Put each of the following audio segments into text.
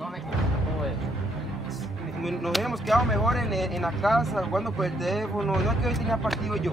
No me ¿cómo es? Nos hubiéramos quedado mejor en, en la casa jugando por el teléfono. No es que hoy tenía partido yo.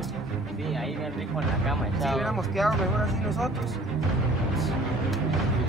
Sí, ahí bien rico en la cama, Si hubiéramos quedado mejor así nosotros.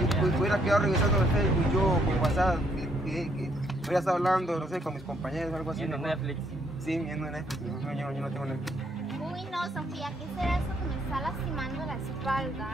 Y hu- hubiera quedado revisando el Facebook yo con WhatsApp. Que, que, que hubiera estado hablando, no sé, con mis compañeros o algo así. Viendo mejor. Netflix. Sí, viendo Netflix. No, yo, yo no tengo Netflix. Uy, no, Sofía, ¿qué será eso que me está lastimando la espalda?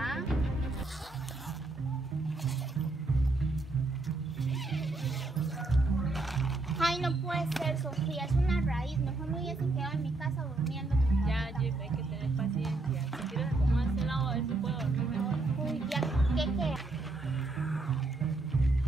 Ay, no puede ser, Sofía, es una raíz. Mejor me hubiese quedado en mi casa durmiendo. Ya, Jeff, hay que tener paciencia. Si quieres acomodar este lado, a ver si puedo dormir mejor. Uy, ya, ¿qué queda?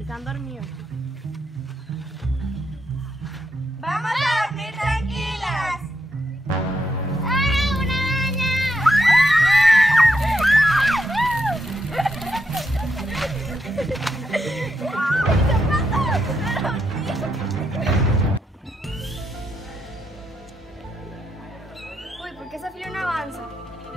Están dormidos.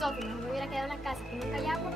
Uy, Sofi, mejor me hubiera quedado en la casa, que nunca hay agua.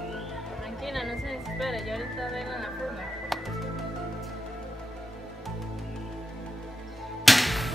Tranquila, no se desespere. Yo ahorita arreglo la fuga.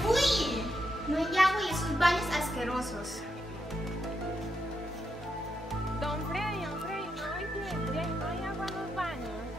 ¡Uy! No hay agua y esos baños asquerosos.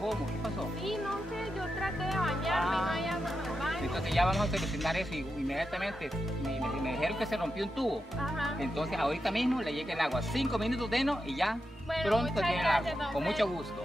¿Cómo? ¿Qué pasó? Sí, no sé, yo traté de bañarme y no hay agua en los baños. Entonces ya vamos a solucionar eso y inmediatamente me, me- me dijeron que se rompió un tubo. Ajá. Entonces ahorita mismo le llega el agua. Cinco minutos de no y ya Bueno, pronto tiene el agua. Con mucho gusto.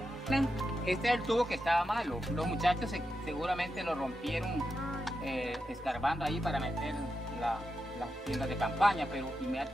Este es el tubo que estaba malo. Los muchachos se- seguramente lo rompieron eh, escarbando ahí para meter la- las tiendas de campaña, pero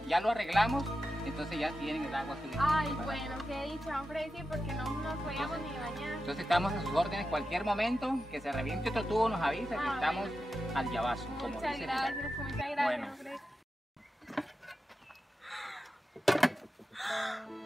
ya lo arreglamos, entonces ya tienen el agua. Ay, bueno, qué dicha, Freddy, sí, porque no nos podíamos ni bañar. Entonces estamos a sus órdenes cualquier momento que se reviente otro tubo nos avisa que Ah, estamos al llavazo, como Muchas dice el lugar. gracias, muchas gracias, Bueno.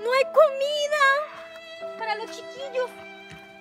¡No hay comida! Para los chiquillos.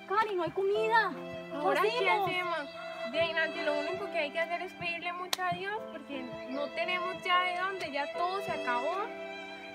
Cari, no hay comida. Ahora, ¿qué hacemos? De Nati, lo único que hay que hacer es pedirle mucho a Dios porque no tenemos ya de dónde, ya todo se acabó.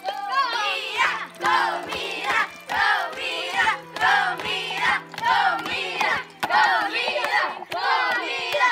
¡Comida! ¡Comida! ¡Comida! ¡Comida! ¡Comida! ¡Comida! ¡Comida!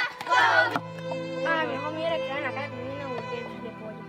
Ah, mejor me hubiera quedado en la casa comiendo una hamburguesa de pollo.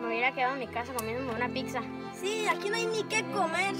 Me hubiera quedado en mi casa comiéndome una pizza. Sí, aquí no hay ni qué comer.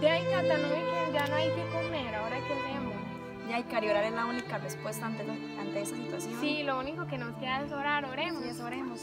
De ahí, Cata, no ya no hay que comer, ¿ahora qué hacemos? Ya, y Cari, orar es la única respuesta ante, ante esa situación. Sí, lo único que nos queda es orar, oremos. Sí, oremos.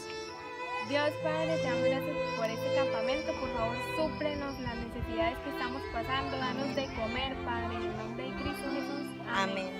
Dios Padre, te damos gracias por este campamento. Por favor, súplenos las necesidades que estamos pasando. Danos de comer, Padre, en el nombre de Cristo Jesús. Amén.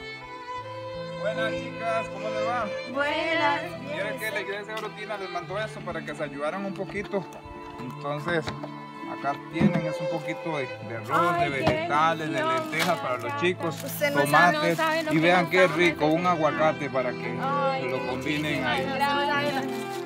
Buenas chicas, ¿cómo les va? Buenas. Quieren que la iglesia de rutina les mandó eso para que se ayudaran un poquito. Entonces, acá tienen es un poquito de, de arroz, Ay, de vegetales, de lentejas para los chicos, Usted no sabe- tomates no sabe lo y que vean qué rico, un aguacate para que Ay, lo combinen ahí.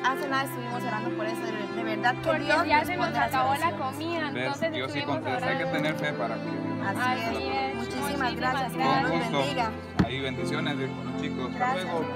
Hace nada estuvimos orando por eso. De, verdad que Porque Dios ya se nos acabó la comida, ¿Ves? entonces Dios sí contesta, hay que tener fe para que Así, Así es. es. Muchísimas Muchísimas gracias. Que Dios bendiga. ahí bendiciones de los chicos. Hasta Gracias. luego.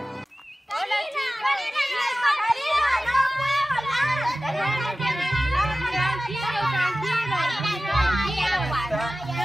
¡Hola, hablar!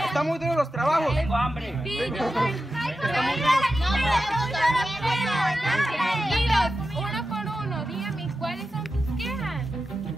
Están muy duros los trabajos. Tengo hambre. Sí, yo Tranquilos, uno por uno, dígame cuáles son tus quejas.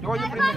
Yo, yo primero.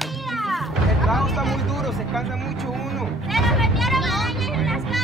El trabajo está muy duro, se cansa mucho uno. ¡Se nos metieron arañas en las carpas!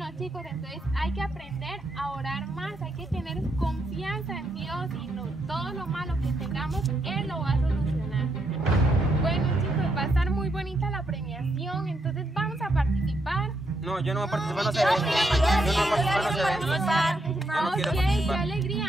Entonces hay que aprender a orar más, hay que tener confianza en Dios y no, todo lo malo que tengamos, Él lo va a solucionar. Bueno chicos, va a estar muy bonita la premiación, entonces vamos a participar. No, yo no voy a participar, no. Yo no voy a participar, no ok, qué alegría.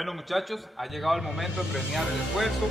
Bueno muchachos, ha llegado el momento de premiar el esfuerzo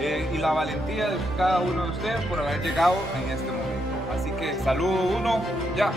eh, y la valentía de cada uno de ustedes por haber llegado en este momento. Así que saludo uno, ya.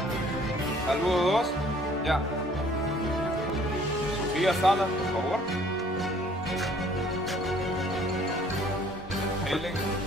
Saludo dos, ya. Sofía Salas, por favor. Helen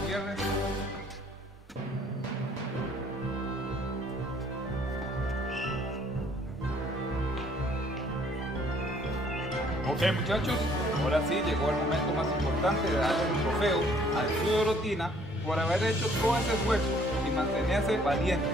Ok muchachos, ahora sí llegó el momento más importante de darle un trofeo al Club Orotina por haber hecho todo ese esfuerzo y mantenerse valientes.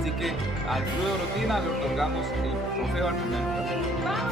Así que al Club Orotina le otorgamos el trofeo al primer lugar.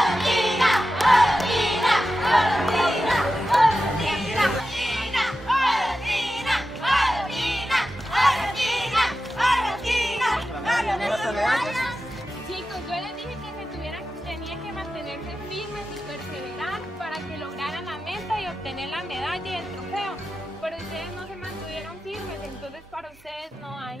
Que se tuvieran, tenían que mantenerse firmes y perseverar para que lograran la meta y obtener la medalla y el trofeo. Pero ustedes no se mantuvieron firmes, entonces para ustedes no hay.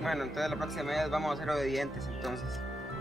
Bueno, entonces la próxima vez vamos a ser obedientes, entonces.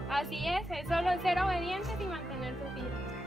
Así es, es solo ser obedientes y mantenerse firmes.